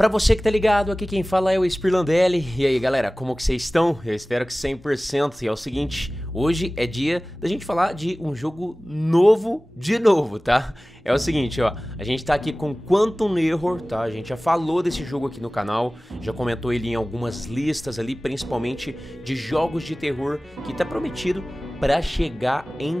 Pra você que tá ligado, aqui quem fala é o Spirlandelli. E aí, galera, como que vocês estão? Eu espero que 100%. E é o seguinte, hoje é dia da gente falar de um jogo novo de novo, tá? É o seguinte, ó, a gente tá aqui com Quantum Error, tá? A gente já falou desse jogo aqui no canal, já comentou ele em algumas listas ali, principalmente de jogos de terror que tá prometido para chegar em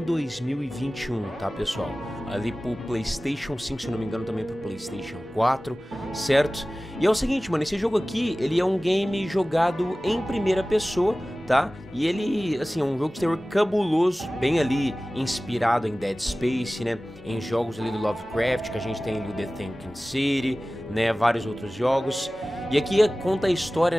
2021, tá, pessoal? Ali pro PlayStation 5, se não me engano, também pro PlayStation 4, certo? E é o seguinte, mano, esse jogo aqui, ele é um game jogado em primeira pessoa, tá? E ele, assim, é um jogo de terror cabuloso, bem ali inspirado em Dead Space, né? Em jogos ali do Lovecraft, que a gente tem ali o The Thinking City, né? Vários outros jogos. E aqui conta a história,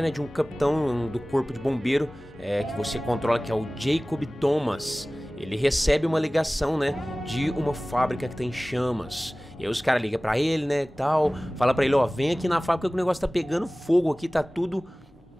né, de um capitão do corpo de bombeiro é, que você controla, que é o Jacob Thomas. Ele recebe uma ligação, né, de uma fábrica que tem chamas. E aí os caras ligam pra ele, né, tal, fala pra ele, ó, vem aqui na fábrica que o negócio tá pegando fogo aqui, tá tudo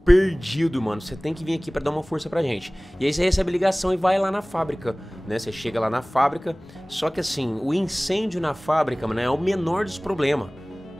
perdido, mano. Você tem que vir aqui para dar uma força pra gente. E aí você recebe ligação e vai lá na fábrica, né? Você chega lá na fábrica, só que assim, o incêndio na fábrica, mano, é o menor dos problemas,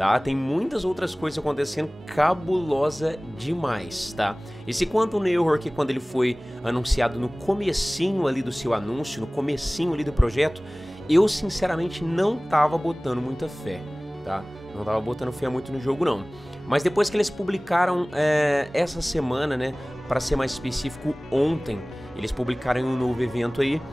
tá? Tem muitas outras coisas acontecendo cabulosa demais, tá? Esse Quantum Error que quando ele foi anunciado no comecinho ali do seu anúncio, no comecinho ali do projeto, eu sinceramente não tava botando muita fé, tá? Não tava botando fé muito no jogo não. Mas depois que eles publicaram é, essa semana, né, para ser mais específico, ontem, eles publicaram um novo evento aí,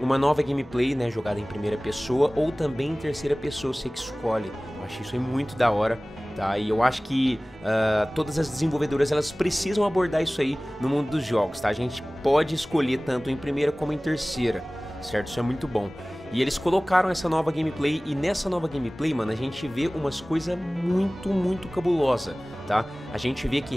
uma nova gameplay, né, jogada em primeira pessoa ou também em terceira pessoa, você que escolhe. Eu achei isso aí muito da hora, tá? E eu acho que uh, todas as desenvolvedoras elas precisam abordar isso aí no mundo dos jogos, tá? A gente pode escolher tanto em primeira como em terceira, certo? Isso é muito bom. E eles colocaram essa nova gameplay e nessa nova gameplay, mano, a gente vê umas coisas muito, muito cabulosa, tá? A gente vê que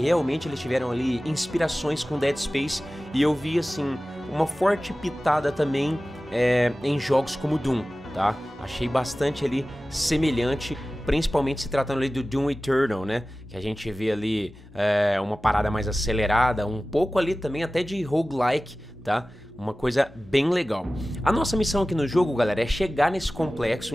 realmente eles tiveram ali inspirações com Dead Space e eu vi, assim, uma forte pitada também é, em jogos como Doom, tá? Achei bastante ali semelhante principalmente se tratando ali do Doom Eternal, né? Que a gente vê ali é, uma parada mais acelerada, um pouco ali também até de roguelike, tá? Uma coisa bem legal. A nossa missão aqui no jogo, galera, é chegar nesse complexo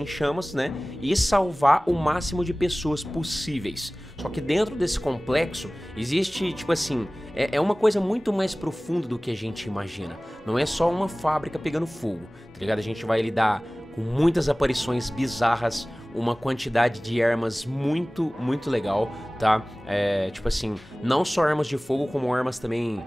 em chamas, né? E salvar o máximo de pessoas possíveis. Só que dentro desse complexo existe, tipo assim, é, é, uma coisa muito mais profunda do que a gente imagina. Não é só uma fábrica pegando fogo, tá ligado? A gente vai lidar com muitas aparições bizarras, uma quantidade de armas muito, muito legal, tá? É, tipo assim, não só armas de fogo, como armas também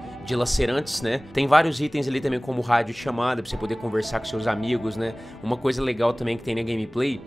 dilacerantes, né? Tem vários itens ali também como rádio de chamada, pra você poder conversar com seus amigos, né? Uma coisa legal também que tem na gameplay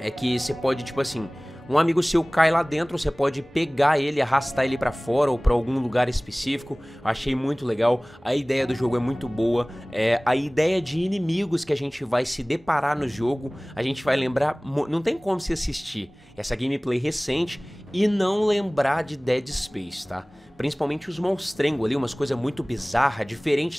é que você pode, tipo assim, um amigo seu cai lá dentro, você pode pegar ele, arrastar ele para fora ou para algum lugar específico. Achei muito legal. A ideia do jogo é muito boa. É, a ideia de inimigos que a gente vai se deparar no jogo, a gente vai lembrar. Não tem como se assistir essa gameplay recente e não lembrar de Dead Space, tá? Principalmente os monstrengos ali, umas coisas muito bizarras, diferente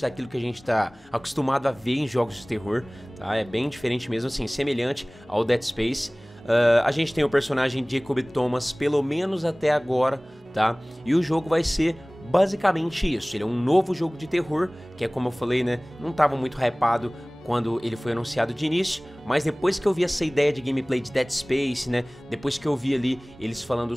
daquilo que a gente tá acostumado a ver em jogos de terror, tá? É bem diferente mesmo, assim, semelhante ao Dead Space. Uh, a gente tem o personagem Jacob Thomas, pelo menos até agora, tá? E o jogo vai ser basicamente isso. Ele é um novo jogo de terror, que é como eu falei, né? Não estava muito hypado quando ele foi anunciado de início, mas depois que eu vi essa ideia de gameplay de Dead Space, né? Depois que eu vi ali eles falando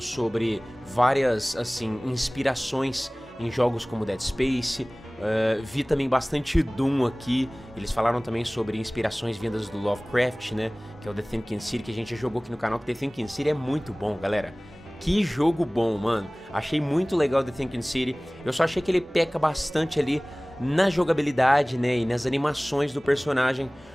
sobre várias, assim, inspirações em jogos como Dead Space, Uh, vi também bastante Doom aqui. Eles falaram também sobre inspirações vindas do Lovecraft, né? Que é o The Thinking City, que a gente jogou aqui no canal. Que The Thinking City é muito bom, galera. Que jogo bom, mano. Achei muito legal The Thinking City. Eu só achei que ele peca bastante ali na jogabilidade, né? E nas animações do personagem.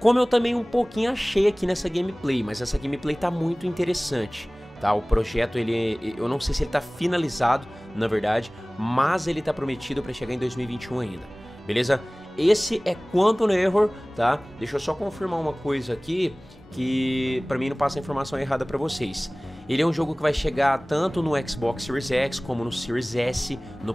Como eu também um pouquinho achei aqui nessa gameplay. Mas essa gameplay tá muito interessante. Tá, o projeto ele eu não sei se ele está finalizado, na verdade, mas ele está prometido para chegar em 2021 ainda. Beleza? Esse é Quantum Error, tá? Deixa eu só confirmar uma coisa aqui que para mim não passa a informação errada para vocês. Ele é um jogo que vai chegar tanto no Xbox Series X como no Series S, no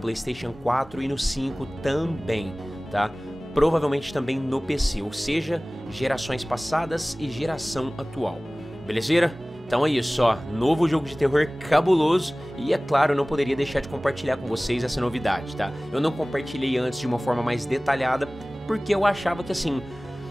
PlayStation 4 e no 5 também, tá? Provavelmente também no PC, ou seja, gerações passadas e geração atual. Beleza? Então é isso, ó, novo jogo de terror cabuloso e é claro, eu não poderia deixar de compartilhar com vocês essa novidade, tá? Eu não compartilhei antes de uma forma mais detalhada porque eu achava que assim,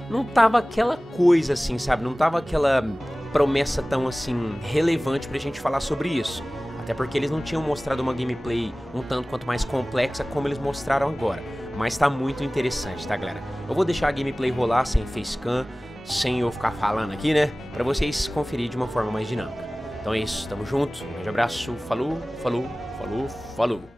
não tava aquela coisa assim, sabe? Não tava aquela promessa tão assim relevante pra gente falar sobre isso. Até porque eles não tinham mostrado uma gameplay um tanto quanto mais complexa como eles mostraram agora. Mas tá muito interessante, tá galera? Eu vou deixar a gameplay rolar sem facecam, sem eu ficar falando aqui, né? Pra vocês conferir de uma forma mais dinâmica. Então é isso, tamo junto, um grande abraço, falou, falou, falou, falou.